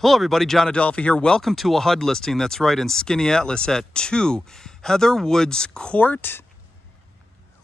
Hello everybody, John Adolfi here. Welcome to a HUD listing that's right in Skaneateles at 2 Heather Woods Court.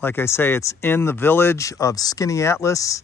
Like I say, it's in the village of Skaneateles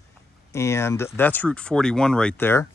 and that's Route 41 right there.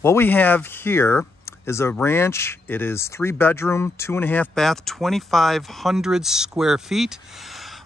What we have here is a ranch. It is three bedroom, two and a half bath, 2,500 square feet.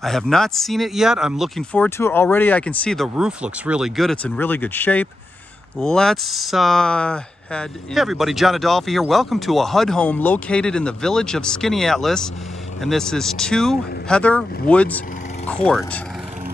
I have not seen it yet. I'm looking forward to it. Already I can see the roof looks really good. It's in really good shape. Let's uh. Hey everybody, John Adolfi here. Welcome to a HUD home located in the village of Skaneateles. And this is 2 Heather Woods Court.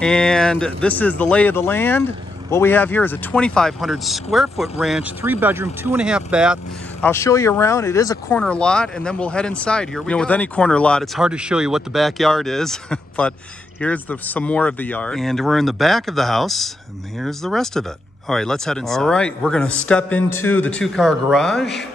And this is the lay of the land. What we have here is a 2,500 square foot ranch, three bedroom, two and a half bath. I'll show you around. It is a corner lot and then we'll head inside. Here we you know, go. with any corner lot, it's hard to show you what the backyard is, but here's the, some more of the yard. And we're in the back of the house and here's the rest of it. All right, let's head inside. All right, we're gonna step into the two car garage.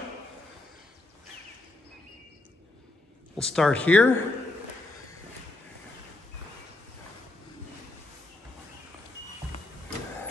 We'll start here.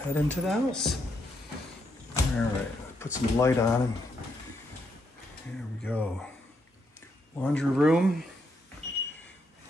Head into the house. All right, put some light on him. Here we go. Laundry room.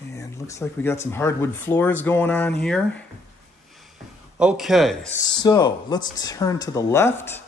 And looks like we got some hardwood floors going on here. Okay, so let's turn to the left.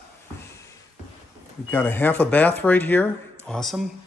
We've got a half a bath right here. Awesome.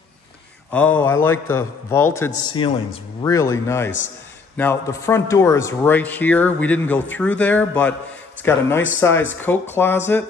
Oh, I like the vaulted ceilings. Really nice. Now, the front door is right here. We didn't go through there, but it's got a nice sized coat closet.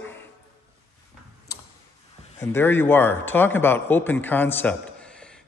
And there you are, talking about open concept.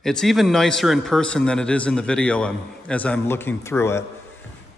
It's even nicer in person than it is in the video as I'm looking through it.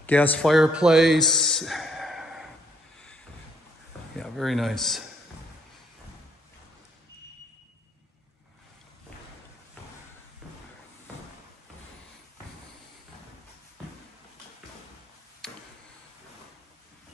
Gas fireplace, yeah, very nice.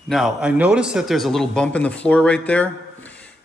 Now, I noticed that there's a little bump in the floor right there.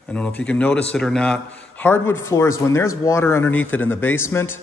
I don't know if you can notice it or not. Hardwood floors, when there's water underneath it in the basement,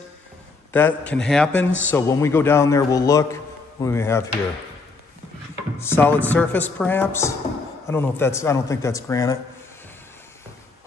that can happen. So when we go down there, we'll look. What do we have here? Solid surface, perhaps? I don't know if that's, I don't think that's granite.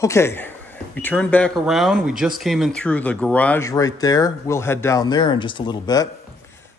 Okay, we turn back around. We just came in through the garage right there. We'll head down there in just a little bit.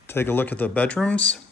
Take a look at the bedrooms.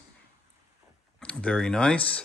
Very nice.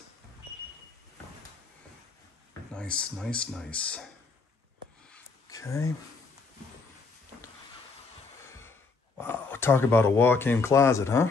Nice, nice, nice. Okay. Wow, talk about a walk-in closet, huh?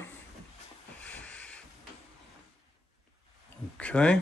Okay.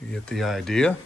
You get the idea.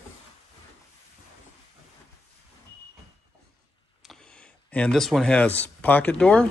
And this one has pocket door.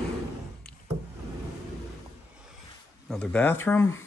Another bathroom.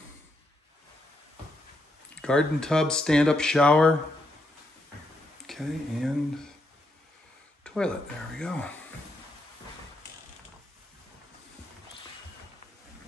Garden tub, stand-up shower. Okay, and toilet. There we go.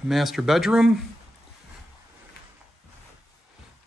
Master bedroom.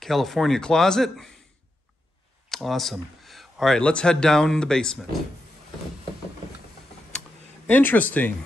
California closet. Awesome. All right, let's head down the basement. Interesting.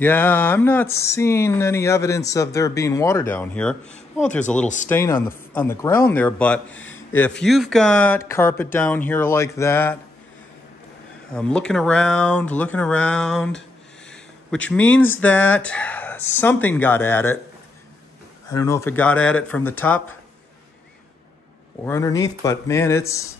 Yeah, I'm not seeing any evidence of there being water down here. Well, there's a little stain on the on the ground there, but if you've got carpet down here like that, I'm looking around, looking around, which means that something got at it. I don't know if it got at it from the top or underneath, but man, it's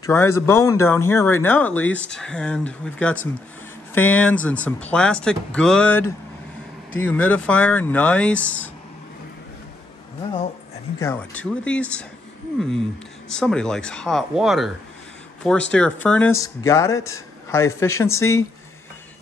dry as a bone down here right now at least. And we've got some fans and some plastic, good. Dehumidifier, nice. Well, and you got what, two of these? Hmm, somebody likes hot water. Forced air furnace, got it. High efficiency.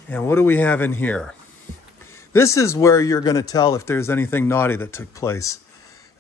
And what do we have in here? This is where you're gonna tell if there's anything naughty that took place.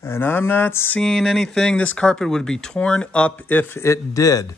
And I'm not seeing anything. This carpet would be torn up if it did.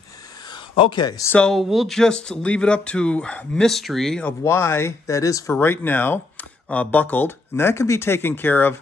Okay, so we'll just leave it up to mystery of why that is for right now, uh, buckled. And that can be taken care of.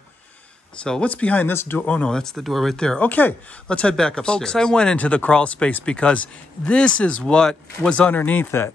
So what's behind this door? Oh no, that's the door right there. Okay, let's head back upstairs. Folks, I went into the crawl space because this is what was underneath it.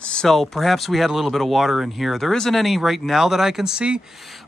So perhaps we had a little bit of water in here. There isn't any right now that I can see,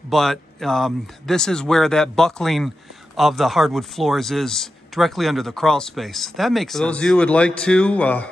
but um, this is where that buckling of the hardwood floors is directly under the crawl space. That makes For sense. those of you who would like to uh,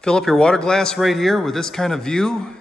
fill up your water glass right here with this kind of view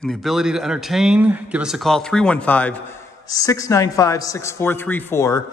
and the ability to entertain, give us a call 315 695 6434.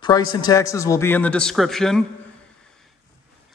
Price and taxes will be in the description.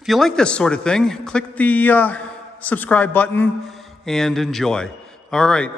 If you like this sort of thing, click the uh, subscribe button and enjoy. All right,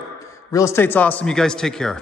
real estate's awesome. You guys take care.